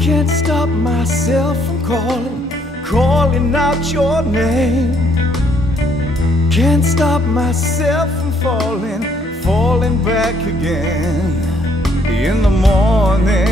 can't stop myself from calling, calling out your name. Can't stop myself from falling, falling back again in the morning.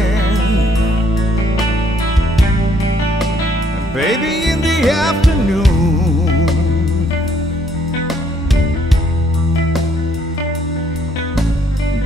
Baby, in the afternoon.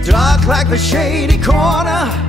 Dark like the shady corner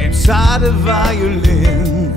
inside a violin.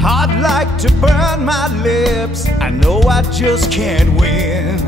I'd like to burn my lips. I know I just can't win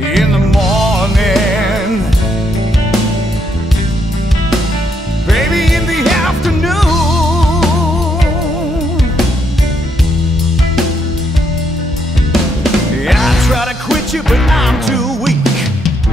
in the morning. Baby, in the afternoon. I try to quit you, but I'm too weak.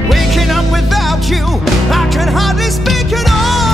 Waking up without you, I can hardly speak at all.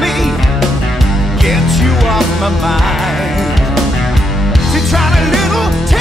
Me get you off my mind. She tried a little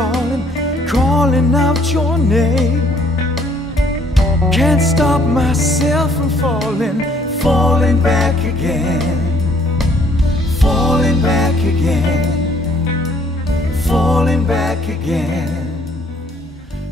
calling, calling out your name. Can't stop myself from falling, falling back again. Falling back again. Falling back again.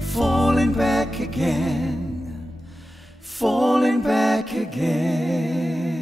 Falling back again. Falling back again.